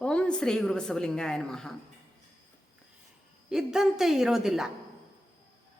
ಓಂ ಶ್ರೀ ಗುರು ಬಸವಲಿಂಗಾಯ ನಮಃ. ಇದ್ದಂತೆ ಇರೋದಿಲ್ಲ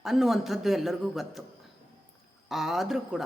ಅನ್ನುವಂಥದ್ದು ಎಲ್ಲರಿಗೂ ಗೊತ್ತು. ಆದರೂ ಕೂಡ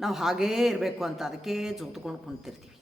ನಾವು ಹಾಗೇ ಇರಬೇಕು ಅಂತ ಅದಕ್ಕೆ ಜೋತ್ಕೊಂಡು ಕುಂತಿರ್ತೀವಿ.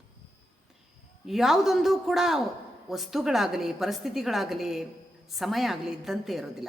ಯಾವುದೊಂದು ಕೂಡ ವಸ್ತುಗಳಾಗಲಿ, ಪರಿಸ್ಥಿತಿಗಳಾಗಲಿ, ಸಮಯ ಆಗಲಿ ಇದ್ದಂತೆ ಇರೋದಿಲ್ಲ.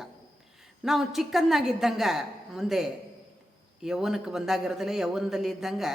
ನಾವು ಚಿಕ್ಕನ್ನಾಗಿದ್ದಂಗೆ ಮುಂದೆ ಯೌವನಕ್ಕೆ ಬಂದಾಗಿರೋದಿಲ್ಲ, ಯೌವನದಲ್ಲಿ ಇದ್ದಂಗೆ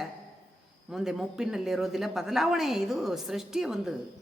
ಮುಂದೆ ಮುಪ್ಪಿನಲ್ಲಿ ಇರೋದಿಲ್ಲ ಬದಲಾವಣೆ ಇದು ಸೃಷ್ಟಿಯ ಒಂದು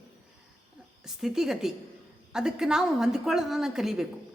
ಸ್ಥಿತಿಗತಿ. ಅದಕ್ಕೆ ನಾವು ಹೊಂದಿಕೊಳ್ಳೋದನ್ನು ಕಲಿಬೇಕು.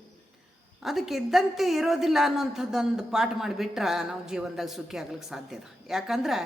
ಅದಕ್ಕೆ ಇದ್ದಂತೆ ಇರೋದಿಲ್ಲ ಅನ್ನೋಂಥದ್ದೊಂದು ಪಾಠ ಮಾಡಿಬಿಟ್ರೆ ನಾವು ಜೀವನದಾಗ ಸುಖಿ ಆಗ್ಲಿಕ್ಕೆ ಸಾಧ್ಯ ಅದ. ಯಾಕಂದ್ರೆ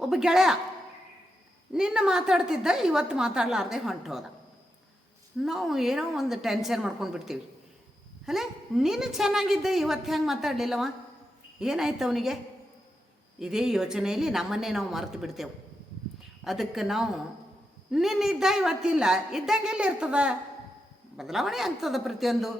ಒಬ್ಬ ಗೆಳೆಯ, ನಿನ್ನ ಮಾತಾಡ್ತಿದ್ದ ಇವತ್ತು ಮಾತಾಡಲಾರ್ದೆ ಹೊಂಟೋದ ನಾವು ಏನೋ ಒಂದು ಟೆನ್ಷನ್ ಮಾಡ್ಕೊಂಡು ಬಿಡ್ತೀವಿ. ಅಲ್ಲೇ, ನೀನು ಚೆನ್ನಾಗಿದ್ದೆ, ಇವತ್ತು ಹೆಂಗೆ ಮಾತಾಡಲಿಲ್ಲವ? ಏನಾಯ್ತು ಅವನಿಗೆ? ಇದೇ ಯೋಚನೆಯಲ್ಲಿ ನಮ್ಮನ್ನೇ ನಾವು ಮರೆತು ಬಿಡ್ತೇವೆ. ಅದಕ್ಕೆ ನಾವು ನಿನ್ನ ಇದ್ದ ಇವತ್ತಿಲ್ಲ, ಇದ್ದಂಗೆ ಎಲ್ಲಿ ಇರ್ತದ? ಬದಲಾವಣೆ ಆಗ್ತದ ಪ್ರತಿಯೊಂದು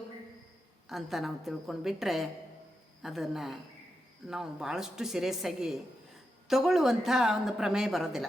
ಅಂತ ನಾವು ತಿಳ್ಕೊಂಡು ಬಿಟ್ಟರೆ ಅದನ್ನು ನಾವು ಭಾಳಷ್ಟು ಸೀರಿಯಸ್ಸಾಗಿ ತಗೊಳ್ಳುವಂಥ ಒಂದು ಪ್ರಮೇಯ ಬರೋದಿಲ್ಲ.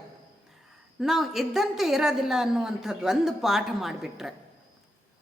ನಾವು ಇದ್ದಂತೆ ಇರೋದಿಲ್ಲ ಅನ್ನುವಂಥದ್ದು ಒಂದು ಪಾಠ ಮಾಡಿಬಿಟ್ರೆ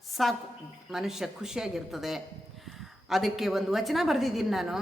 ಸಾಕು, ಮನುಷ್ಯ ಖುಷಿಯಾಗಿರ್ತದೆ. ಅದಕ್ಕೆ ಒಂದು ವಚನ ಬರೆದಿದ್ದೀನಿ ನಾನು.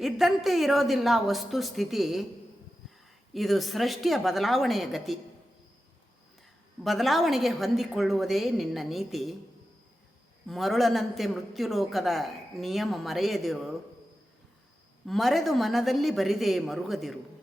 ಇದ್ದಂತೆ ಇರೋದಿಲ್ಲ ವಸ್ತು ಸ್ಥಿತಿ, ಇದು ಸೃಷ್ಟಿಯ ಬದಲಾವಣೆಯ ಗತಿ. ಬದಲಾವಣೆಗೆ ಹೊಂದಿಕೊಳ್ಳುವುದೇ ನಿನ್ನ ನೀತಿ. ಮರುಳನಂತೆ ಮೃತ್ಯುಲೋಕದ ನಿಯಮ ಮರೆಯದಿರು. ಮರೆದು ಮನದಲ್ಲಿ ಬರಿದೇ ಮರುಗದಿರು.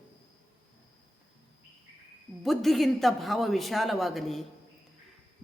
ಬುದ್ಧಿಗಿಂತ ಭಾವ ವಿಶಾಲವಾಗಲಿ,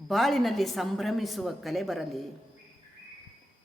ಬಾಳಿನಲ್ಲಿ ಸಂಭ್ರಮಿಸುವ ಕಲೆ ಬರಲಿ,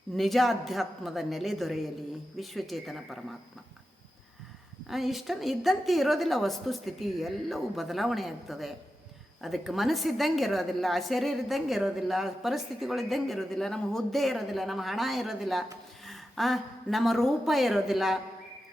ನಿಜಾಧ್ಯಾತ್ಮದ ನೆಲೆ ದೊರೆಯಲಿ ವಿಶ್ವಚೇತನ ಪರಮಾತ್ಮ. ಇಷ್ಟ ಇದ್ದಂತೆ ಇರೋದಿಲ್ಲ ವಸ್ತುಸ್ಥಿತಿ ಎಲ್ಲವೂ ಬದಲಾವಣೆ ಆಗ್ತದೆ. ಅದಕ್ಕೆ ಮನಸ್ಸಿದ್ದಂಗೆ ಇರೋದಿಲ್ಲ, ಶರೀರ ಇದ್ದಂಗೆ ಇರೋದಿಲ್ಲ ಪರಿಸ್ಥಿತಿಗಳಿದ್ದಂಗೆ ಇರೋದಿಲ್ಲ, ನಮ್ಮ ಹುದ್ದೆ ಇರೋದಿಲ್ಲ, ನಮ್ಮ ಹಣ ಇರೋದಿಲ್ಲ ನಮ್ಮ ರೂಪ ಇರೋದಿಲ್ಲ,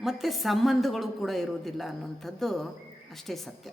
ಮತ್ತು ಸಂಬಂಧಗಳು ಕೂಡ ಇರೋದಿಲ್ಲ ಅನ್ನುವಂಥದ್ದು ಅಷ್ಟೇ ಸತ್ಯ.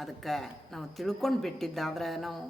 ಅದಕ್ಕೆ ನಾವು ತಿಳ್ಕೊಂಡು ಬಿಟ್ಟಿದ್ದಾದ್ರೆ ನಾವು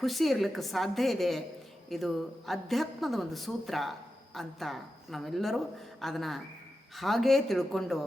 ಖುಷಿ ಇರಲಿಕ್ಕೆ ಸಾಧ್ಯ ಇದೆ. ಇದು ಅಧ್ಯಾತ್ಮದ ಒಂದು ಸೂತ್ರ ಅಂತ ನಾವೆಲ್ಲರೂ ಅದನ್ನು ಹಾಗೇ ತಿಳ್ಕೊಂಡು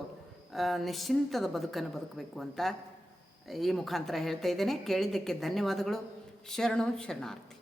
ನಿಶ್ಚಿಂತದ ಬದುಕನ್ನು ಬದುಕಬೇಕು ಅಂತ ಈ ಮುಖಾಂತರ ಹೇಳ್ತಾ ಇದ್ದೇನೆ. ಕೇಳಿದ್ದಕ್ಕೆ ಧನ್ಯವಾದಗಳು. ಶರಣು ಶರಣಾರ್ಥಿ.